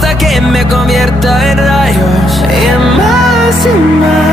hasta que me convierta en rayos. Y más y más